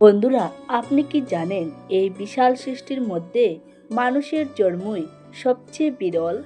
বন্ধুরা, আপনি কি জানেন এই বিশাল সৃষ্টির মধ্যে মানুষের জন্মই সবচেয়ে বিরল?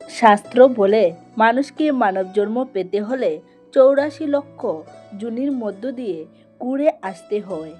শাস্ত্র বলে, মানুষকে মানব জন্ম পেতে হলে চৌরাশি লক্ষ জুনির মধ্য দিয়ে ঘুরে আসতে হয়।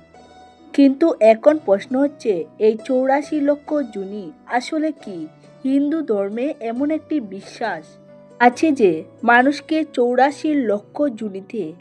কিন্তু এখন প্রশ্ন হচ্ছে, এই চৌরাশি লক্ষ জুনি আসলে কি? হিন্দু ধর্মে এমন একটি বিশ্বাস আছে যে, মানুষকে চৌরাশি লক্ষ জুনিতে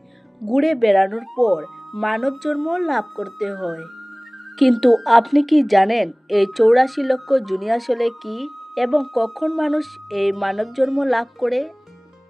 ঘুরে বেড়ানোর পর মানব জন্ম লাভ করতে হয়। কিন্তু আপনি কি জানেন এই চৌরাশি লক্ষ জুনি আসলে কি এবং কখন মানুষ এই মানব জন্ম লাভ করে?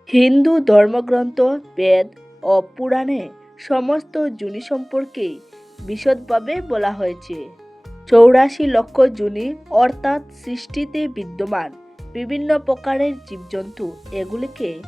হিন্দু ধর্মগ্রন্থ, বেদ ও পুরাণে সমস্ত জুনি সম্পর্কে বিশদভাবে বলা হয়েছে। চৌরাশি লক্ষ জুনি অর্থাৎ সৃষ্টিতে বিদ্যমান বিভিন্ন প্রকারের জীবজন্তু এগুলিকে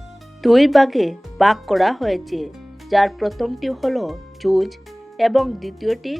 দুই ভাগে ভাগ করা হয়েছে। যার প্রথমটি হলো জুজ এবং দ্বিতীয়টি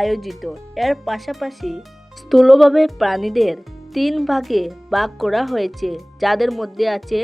আয়োজিত। এর পাশাপাশি স্থূলভাবে প্রাণীদের তিন ভাগে ভাগ করা হয়েছে, যাদের মধ্যে আছে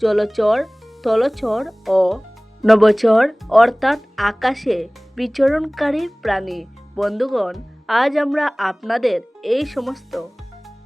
জলচর, তলচর ও নবচর। অর্থাৎ আকাশে বিচরণকারী প্রাণী। বন্ধুগণ, আজ আমরা আপনাদের এই সমস্ত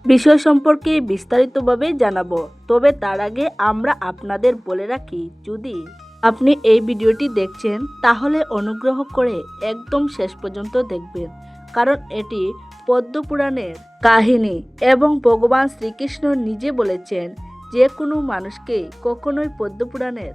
বিষয় সম্পর্কে বিস্তারিতভাবে জানাব। তবে তার আগে আমরা আপনাদের বলে রাখি, যদি আপনি এই ভিডিওটি দেখছেন, তাহলে অনুগ্রহ করে একদম শেষ পর্যন্ত দেখবেন। কারণ এটি পদ্মপুরাণের কাহিনী এবং ভগবান শ্রীকৃষ্ণ নিজে বলেছেন, যে কোনো মানুষকে কখনোই পদ্মপুরাণের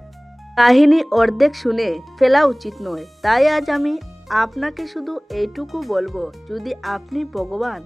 কাহিনী অর্ধেক শুনে ফেলা উচিত নয়। তাই আজ আমি আপনাকে শুধু এইটুকু বলব, যদি আপনি ভগবান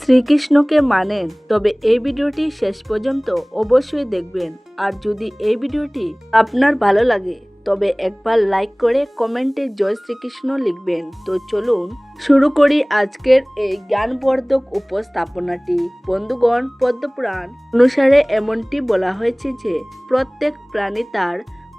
শ্রীকৃষ্ণকে মানেন, তবে এই ভিডিওটি শেষ পর্যন্ত অবশ্যই দেখবেন। আর যদি এই ভিডিওটি আপনার ভালো লাগে, তবে একবার লাইক করে কমেন্টে জয় শ্রীকৃষ্ণ লিখবেন। তো চলুন শুরু করি আজকের এই জ্ঞানবর্ধক উপস্থাপনাটি। বন্ধুগণ, পদ্মপুরাণ অনুসারে এমনটি বলা হয়েছে যে, প্রত্যেক প্রাণী তার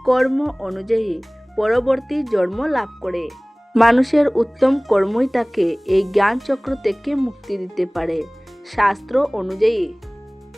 কর্ম অনুযায়ী পরবর্তী জন্ম লাভ করে। মানুষের উত্তম কর্মই তাকে এই জ্ঞান চক্র থেকে মুক্তি দিতে পারে। শাস্ত্র অনুযায়ী,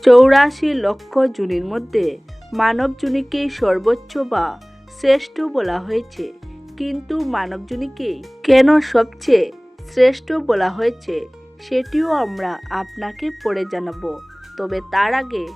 চৌরাশি লক্ষ জুনির মধ্যে মানব জুনিকে সর্বোচ্চ বা শ্রেষ্ঠ বলা হয়েছে। কিন্তু মানব জুনিকে কেন সবচেয়ে শ্রেষ্ঠ বলা হয়েছে সেটিও আমরা আপনাকে পড়ে জানাব। তবে তার আগে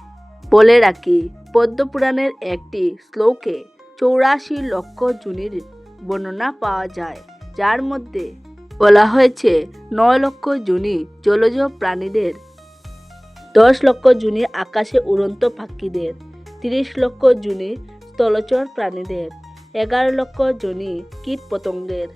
বলে রাখি, পদ্মপুরাণের একটি শ্লোকে চৌরাশি লক্ষ জুনির বর্ণনা পাওয়া যায়। যার মধ্যে বলা হয়েছে নয় লক্ষ জুনি জলজ প্রাণীদের, দশ লক্ষ জুনি আকাশে উড়ন্ত পাখিদের, তিরিশ লক্ষ জুনি স্থলচর প্রাণীদের, এগারো লক্ষ জুনি কীট পতঙ্গের,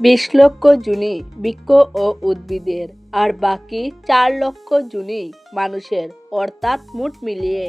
বিশ লক্ষ জুনি বৃক্ষ ও উদ্ভিদের, আর বাকি চার লক্ষ জুনি মানুষের, অর্থাৎ মোট মিলিয়ে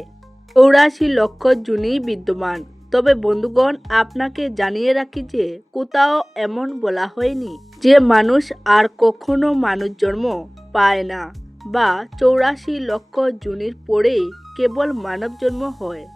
চৌরাশি লক্ষ জুনি বিদ্যমান। তবে বন্ধুগণ, আপনাকে জানিয়ে রাখি যে কোথাও এমন বলা হয়নি যে মানুষ আর কখনো মানুষ জন্ম পায় না বা চৌরাশি লক্ষ জুনির পরেই কেবল মানব জন্ম হয়।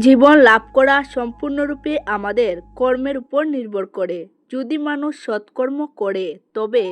জীবন লাভ করা সম্পূর্ণরূপে আমাদের কর্মের উপর নির্ভর করে। যদি মানুষ সৎকর্ম করে, তবে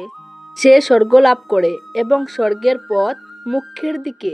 সে স্বর্গ লাভ করে এবং স্বর্গের পথ মুখ্যের দিকে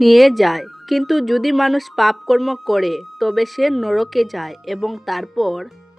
নিয়ে যায়। কিন্তু যদি মানুষ পাপকর্ম করে, তবে সে নরকে যায় এবং তারপর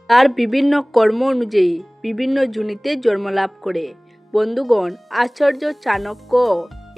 তার বিভিন্ন কর্ম অনুযায়ী বিভিন্ন জুনিতে জন্মলাভ করে। বন্ধুগণ, আশ্চর্য চাণক্য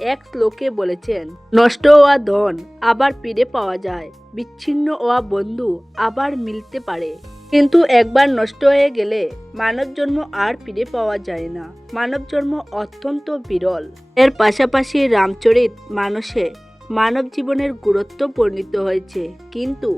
এক শ্লোকে বলেছেন, নষ্ট হওয়া ধন আবার ফিরে পাওয়া যায়, বিচ্ছিন্ন হওয়া বন্ধু আবার মিলতে পারে। কিন্তু একবার নষ্ট হয়ে গেলে মানব জন্ম আর ফিরে পাওয়া যায় না। মানব জন্ম অত্যন্ত বিরল। এর পাশাপাশি রামচরিত মানুষে মানব জীবনের গুরুত্ব পরিণত হয়েছে। কিন্তু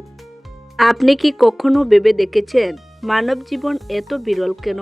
আপনি কি কখনো ভেবে দেখেছেন মানব জীবন এত বিরল কেন?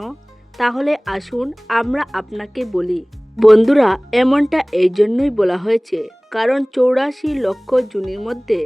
তাহলে আসুন আমরা আপনাকে বলি। বন্ধুরা, এমনটা এই জন্যই বলা হয়েছে, কারণ চৌরাশি লক্ষ জুনির মধ্যে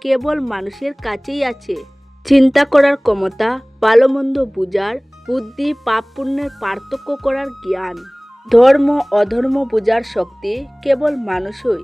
কেবল মানুষের কাছেই আছে। চিন্তা করার ক্ষমতা ভালো মন্দ বুঝার, বুদ্ধি, পাপ পুণ্যের পার্থক্য করার জ্ঞান, ধর্ম, অধর্ম বোঝার শক্তি কেবল মানুষই।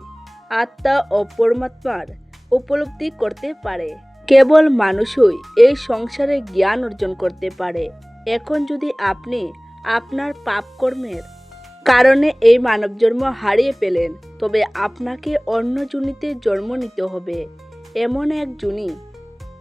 আত্মা ও পরমাত্মার উপলব্ধি করতে পারে। কেবল মানুষই এই সংসারে জ্ঞান অর্জন করতে পারে। এখন যদি আপনি আপনার পাপকর্মের কারণে এই মানব জন্ম হারিয়ে পেলেন তবে আপনাকে অন্য জুনিতে জন্ম নিতে হবে। এমন এক জুনি,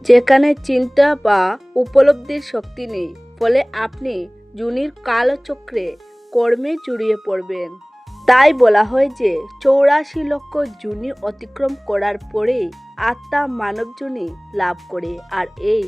যেখানে চিন্তা বা উপলব্ধির শক্তি নেই, ফলে আপনি জুনির কালচক্রে কর্মে জড়িয়ে পড়বেন। তাই বলা হয় যে চৌরাশি লক্ষ জুনি অতিক্রম করার পরেই আত্মা মানব জুনি লাভ করে। আর এই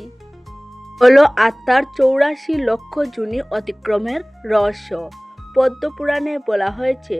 হলো আত্মার চৌরাশি লক্ষ জুনি অতিক্রমের রহস্য। পদ্মপুরাণে বলা হয়েছে,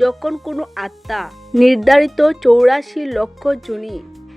যখন কোনো আত্মা নির্ধারিত চৌরাশি লক্ষ জুনি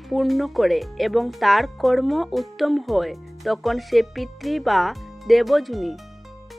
পূর্ণ করে এবং তার কর্ম উত্তম হয়, তখন সে পিতৃ বা দেবজুনি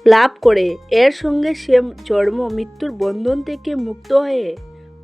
লাভ করে। এর সঙ্গে সে জন্ম মৃত্যুর বন্ধন থেকে মুক্ত হয়ে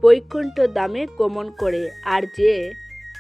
বৈকুণ্ঠ দামে গমন করে আর যে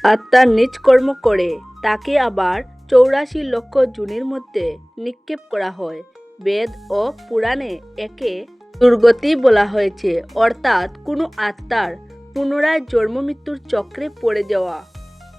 আত্মার নিজ কর্ম করে, তাকে আবার চৌরাশি লক্ষ জুনের মধ্যে নিক্ষেপ করা হয়। বেদ ও পুরাণে একে দুর্গতি বলা হয়েছে। অর্থাৎ কোনো আত্মার পুনরায় জন্ম মৃত্যুর চক্রে পড়ে যাওয়া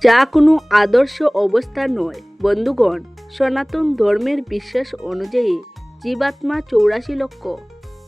যা কোনো আদর্শ অবস্থা নয়। বন্ধুগণ, সনাতন ধর্মের বিশ্বাস অনুযায়ী জীবাত্মা চৌরাশি লক্ষ।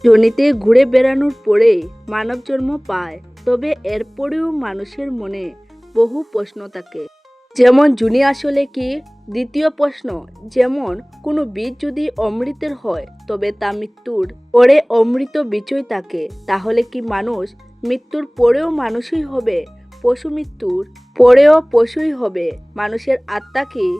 জনিতে ঘুরে বেড়ানোর পরেই মানব জন্ম পায়, তবে এরপরেও মানুষের মনে বহু প্রশ্ন থাকে। যেমন, জুনি আসলে কি? দ্বিতীয় প্রশ্ন, যেমন, কোনো বীজ যদি অমৃতের হয়, তবে তা মৃত্যুর পরে অমৃত বীজই থাকে, তাহলে কি মানুষ মৃত্যুর পরেও মানুষই হবে? পশু মৃত্যুর পরেও পশুই হবে। মানুষের আত্মা কি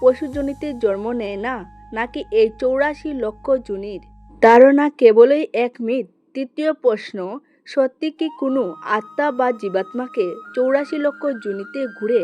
পশুজনিতে জন্ম নেয় না? নাকি এই চৌরাশি লক্ষ জুনির? ধারণা কেবলই এক মিথ। তৃতীয় প্রশ্ন, সত্যি কি কোনো আত্মা বা জীবাত্মাকে চৌরাশি লক্ষ জুনিতে ঘুরে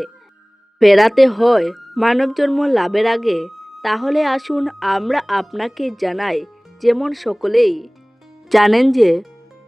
বেড়াতে হয় মানব জন্ম লাভের আগে? তাহলে আসুন আমরা আপনাকে জানাই, যেমন সকলেই জানেন যে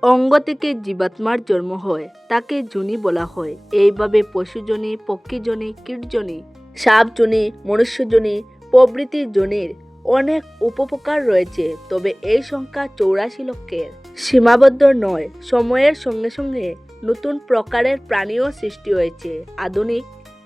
অঙ্গ থেকে জীবাত্মার জন্ম হয়, তাকে জনি বলা হয়। এইভাবে পশুজনি পক্ষীজনি কীটজনি সাপজনি মনুষ্যজনি প্রভৃতি জনির অনেক উপপ্রকার রয়েছে, তবে এই সংখ্যা চৌরাশি লক্ষের। সীমাবদ্ধ নয়, সময়ের সঙ্গে সঙ্গে নতুন প্রকারের প্রাণীও সৃষ্টি হয়েছে। আধুনিক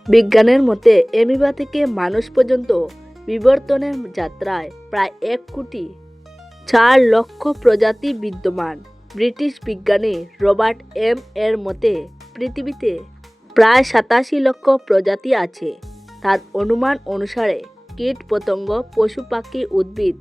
বিজ্ঞানের মতে, এমিবা থেকে মানুষ পর্যন্ত বিবর্তনের যাত্রায় প্রায় এক কোটি চার লক্ষ প্রজাতি বিদ্যমান। ব্রিটিশ বিজ্ঞানী রবার্ট এম. এর মতে, পৃথিবীতে প্রায় সাতাশি লক্ষ প্রজাতি আছে। তার অনুমান অনুসারে কীট, পতঙ্গ, পশু পাখি, উদ্ভিদ,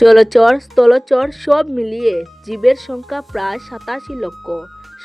জলচর, স্থলচর সব মিলিয়ে জীবের সংখ্যা প্রায় সাতাশি লক্ষ।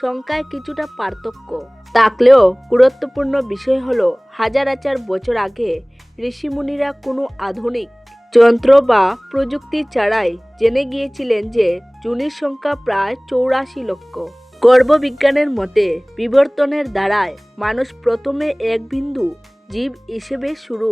সংখ্যায় কিছুটা পার্থক্য। থাকলেও গুরুত্বপূর্ণ বিষয় হলো, হাজার হাজার বছর আগে ঋষিমুনিরা কোনো আধুনিক যন্ত্র বা প্রযুক্তি ছাড়াই জেনে গিয়েছিলেন যে জুনির সংখ্যা প্রায় চৌরাশি লক্ষ। গর্ভবিজ্ঞানের মতে, বিবর্তনের দ্বারায় মানুষ প্রথমে এক বিন্দু জীব হিসেবে শুরু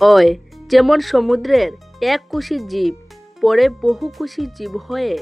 হয়। যেমন সমুদ্রের এক কুশি জীব পরে বহু কুশি জীব হয়ে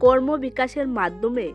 কর্ম বিকাশের মাধ্যমে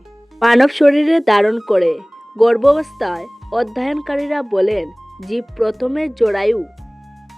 মানব শরীরে ধারণ করে। গর্ভাবস্থায় অধ্যয়নকারীরা বলেন, জীব প্রথমে জরায়ু,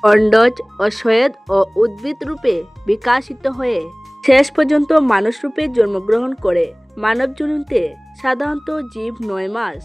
অন্ডজ অশ্বয়েদ ও উদ্ভিদ রূপে বিকাশিত হয়ে শেষ পর্যন্ত মানুষ রূপে জন্মগ্রহণ করে। মানব জনিতে সাধারণত জীব নয় মাস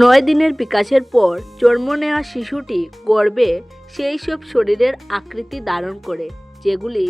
নয় দিনের বিকাশের পর জন্ম নেওয়া শিশুটি গর্ভে সেই সব শরীরের আকৃতি ধারণ করে, যেগুলি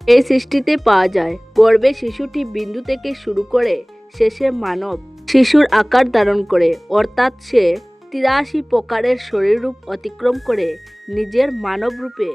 এই সৃষ্টিতে পাওয়া যায়। গর্ভে শিশুটি বিন্দু থেকে শুরু করে শেষে মানব শিশুর আকার ধারণ করে, অর্থাৎ সে তিরাশি প্রকারের শরীররূপ অতিক্রম করে নিজের মানব রূপে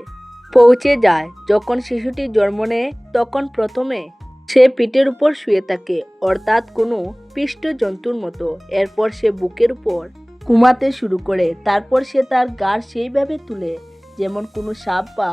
পৌঁছে যায়। যখন শিশুটি জন্ম নেয়, তখন প্রথমে সে পিঠের উপর শুয়ে থাকে, অর্থাৎ কোনো পিষ্ট জন্তুর মতো। এরপর সে বুকের উপর কুমাতে শুরু করে। তারপর সে তার গাড় সেইভাবে তুলে, যেমন কোনো সাপ বা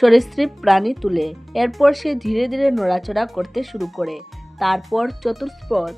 সরীসৃপ প্রাণী তুলে। এরপর সে ধীরে ধীরে নড়াচড়া করতে শুরু করে। তারপর চতুষ্পদ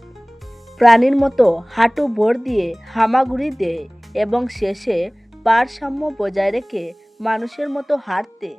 প্রাণীর মতো হাঁটু ভর দিয়ে হামাগুড়ি দেয় এবং শেষে ভারসাম্য বজায় রেখে মানুষের মতো হাঁটতে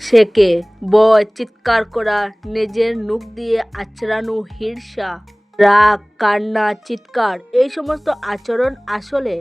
শেখে। বয়, চিৎকার করা, নিজের মুখ দিয়ে আচরানো হিংসা রাগ, কান্না, চিৎকার এই সমস্ত আচরণ আসলে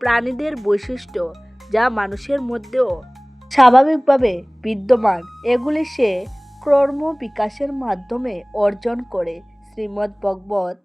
প্রাণীদের বৈশিষ্ট্য যা মানুষের মধ্যেও স্বাভাবিকভাবে বিদ্যমান। এগুলি সে ক্রম বিকাশের মাধ্যমে অর্জন করে। শ্রীমদ্ ভগবত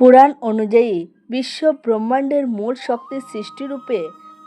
পুরাণ অনুযায়ী বিশ্ব ব্রহ্মাণ্ডের মূল শক্তি সৃষ্টিরূপে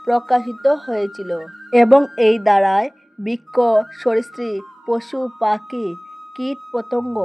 প্রকাশিত হয়েছিল এবং এই দ্বারায় বৃক্ষ, সরীসৃপ, পশু, পাখি, কীট, পতঙ্গ,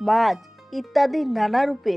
মাছ ইত্যাদি নানা রূপে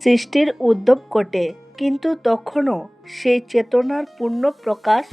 সৃষ্টির উদ্যোগ ঘটে, কিন্তু তখনও সেই চেতনার পূর্ণ প্রকাশ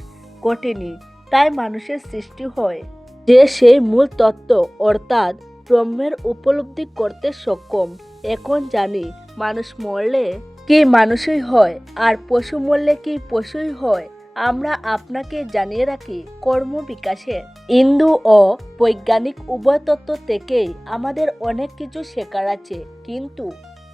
ঘটেনি, তাই মানুষের সৃষ্টি হয়। যে সেই মূল তত্ত্ব অর্থাৎ ব্রহ্মের উপলব্ধি করতে সক্ষম, এখন জানি মানুষ মরলে কি মানুষই হয় আর পশু মরলে কি পশুই হয়। আমরা আপনাকে জানিয়ে রাখি কর্ম বিকাশের হিন্দু ও বৈজ্ঞানিক উভয় তত্ত্ব থেকেই আমাদের অনেক কিছু শেখার আছে। কিন্তু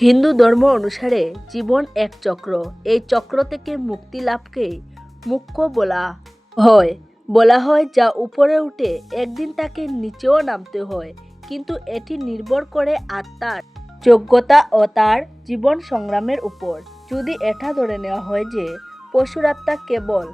হিন্দু ধর্ম অনুসারে জীবন এক চক্র। এই চক্র থেকে মুক্তি লাভকেই মুখ্য বলা হয়। বলা হয় যা উপরে উঠে একদিন তাকে নিচেও নামতে হয়। কিন্তু এটি নির্ভর করে আত্মার যোগ্যতা ও তার জীবন সংগ্রামের উপর। যদি এটা ধরে নেওয়া হয় যে পশুর আত্মা কেবল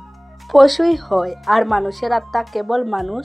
পশুই হয় আর মানুষের আত্মা কেবল মানুষ,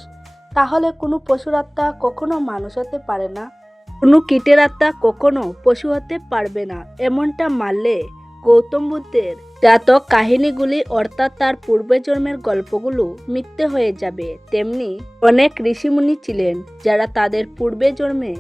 তাহলে কোনো পশুর আত্মা কখনো মানুষ হতে পারে না? কোনো কীটের আত্মা কখনো পশু হতে পারবে না, এমনটা মানলে গৌতম বুদ্ধের জাতক কাহিনীগুলি অর্থাৎ তার পূর্বজন্মের গল্পগুলো মিথ্যে হয়ে যাবে। তেমনি অনেক ঋষিমুনি ছিলেন যারা তাদের পূর্বে জন্মে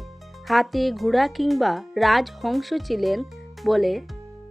হাতি, ঘোড়া কিংবা রাজহংস ছিলেন বলে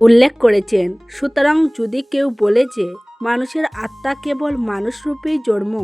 উল্লেখ করেছেন, সুতরাং যদি কেউ বলে যে মানুষের আত্মা কেবল মানুষরূপেই জন্ম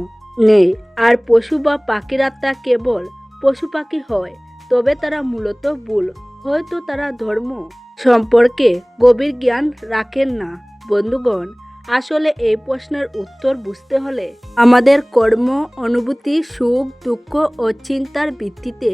নেই, আর পশু বা পাখির আত্মা কেবল পশু পাখি হয়, তবে তারা মূলত ভুল। হয়তো তারা ধর্ম সম্পর্কে গভীর জ্ঞান রাখেন না। বন্ধুগণ, আসলে এই প্রশ্নের উত্তর বুঝতে হলে আমাদের কর্ম, অনুভূতি, সুখ, দুঃখ ও চিন্তার ভিত্তিতে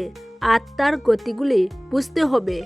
আত্মার গতিগুলি বুঝতে হবে।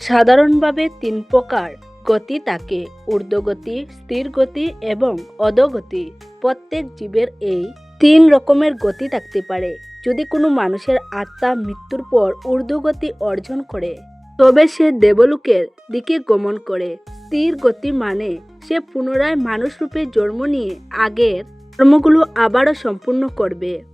সাধারণভাবে তিন প্রকার। গতি তাকে ঊর্ধ্বগতি স্থির গতি এবং অধগতি প্রত্যেক জীবের এই তিন রকমের গতি থাকতে পারে। যদি কোনো মানুষের আত্মা মৃত্যুর পর ঊর্ধ্বগতি অর্জন করে, তবে সে দেবলোকের দিকে গমন করে। স্থির গতি মানে সে পুনরায় মানুষরূপে জন্ম নিয়ে আগের কর্মগুলো আবারও সম্পূর্ণ করবে।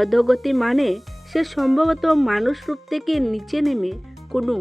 অধগতি মানে সে সম্ভবত মানুষ রূপ থেকে নিচে নেমে কোনো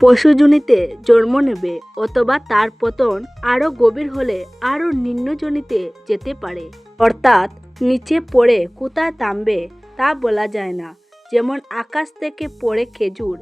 পশুজনিতে জন্ম নেবে অথবা তার পতন আরও গভীর হলে আরও নিম্নজনিতে যেতে পারে। অর্থাৎ নিচে পড়ে কোথায় থামবে তা বলা যায় না। যেমন আকাশ থেকে পড়ে খেজুর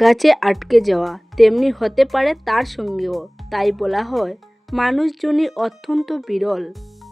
গাছে আটকে যাওয়া, তেমনি হতে পারে তার সঙ্গেও। তাই বলা হয়, মানুষজনই অত্যন্ত বিরল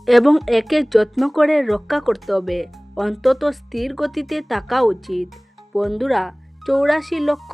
এবং একে যত্ন করে রক্ষা করতে হবে। অন্তত স্থির গতিতে থাকা উচিত। বন্ধুরা, চৌরাশি লক্ষ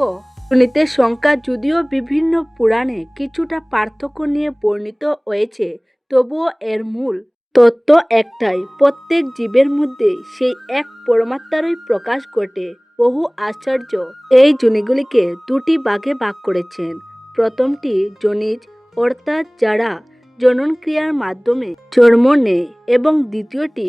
গণিতের সংখ্যা যদিও বিভিন্ন পুরাণে কিছুটা পার্থক্য নিয়ে বর্ণিত হয়েছে, তবুও এর মূল তত্ত্ব একটাই, প্রত্যেক জীবের মধ্যে সেই এক পরমাত্মারই প্রকাশ ঘটে, বহু আশ্চর্য। এই জনিগুলিকে দুটি ভাগে ভাগ করেছেন। প্রথমটি জনিজ, অর্থাৎ যারা জনন ক্রিয়ার মাধ্যমে জন্ম নেয়, এবং দ্বিতীয়টি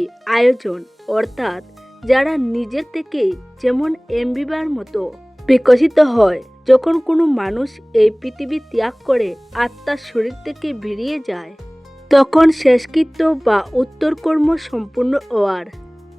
আয়োজন, অর্থাৎ যারা নিজের থেকে যেমন এমবিবার মতো বিকশিত হয়। যখন কোনো মানুষ এই পৃথিবী ত্যাগ করে আত্মার শরীর থেকে বেরিয়ে যায়, তখন শেষকৃত্য বা উত্তরকর্ম সম্পূর্ণ হওয়ার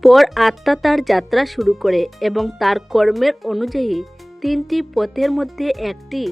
পর আত্মা তার যাত্রা শুরু করে এবং তার কর্মের অনুযায়ী তিনটি পথের মধ্যে একটি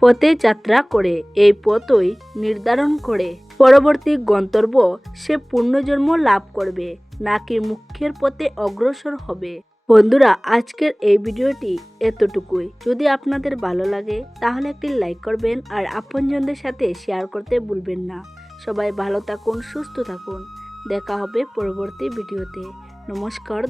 পথে যাত্রা করে। এই পথই নির্ধারণ করে। পরবর্তী গন্তব্য সে পুণ্যজন্ম লাভ করবে, নাকি মুখ্যের পথে অগ্রসর হবে। বন্ধুরা, আজকের এই ভিডিওটি এতটুকুই। যদি আপনাদের ভালো লাগে, তাহলে একটি লাইক করবেন আর আপনজনদের সাথে শেয়ার করতে ভুলবেন না। সবাই ভালো থাকুন, সুস্থ থাকুন। দেখা হবে পরবর্তী ভিডিওতে। নমস্কার,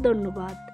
ধন্যবাদ।